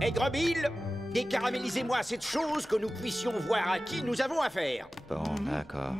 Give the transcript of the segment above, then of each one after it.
Mobile, décaramélisez-moi cette chose que nous puissions voir à qui nous avons affaire. Bon, d'accord.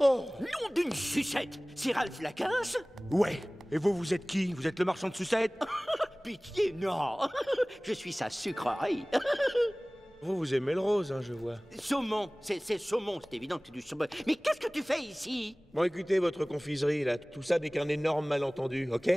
Oh, nom d'une sucette C'est Ralph Lacasse Ouais. Et vous, vous êtes qui? Vous êtes le marchand de sucettes? Pitié, non Je suis sa sucrerie Vous, vous aimez le rose, hein, je vois. Saumon, c'est c'est saumon, c'est évident que c'est du saumon. Mais qu'est-ce que tu fais ici? Bon, écoutez, votre confiserie, là, tout ça n'est qu'un énorme malentendu, ok?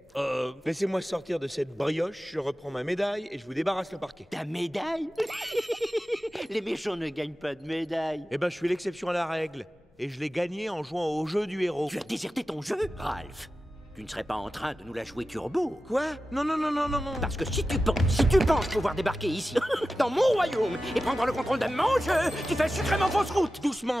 Euh... Laissez-moi sortir de cette brioche, je reprends ma médaille et je vous débarrasse le parquet. Ta médaille Les méchants ne gagnent pas de médaille. Eh ben, je suis l'exception à la règle. Et je l'ai gagné en jouant au jeu du héros. Tu as déserté ton jeu, Ralph Tu ne serais pas en train de nous la jouer turbo Quoi? Non, non, non, non, non, non. Parce que si tu penses, si tu penses pouvoir débarquer ici, dans mon royaume, et prendre le contrôle de mon jeu, tu fais sucrément fausse route Doucement,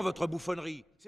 votre bouffonnerie. C'est-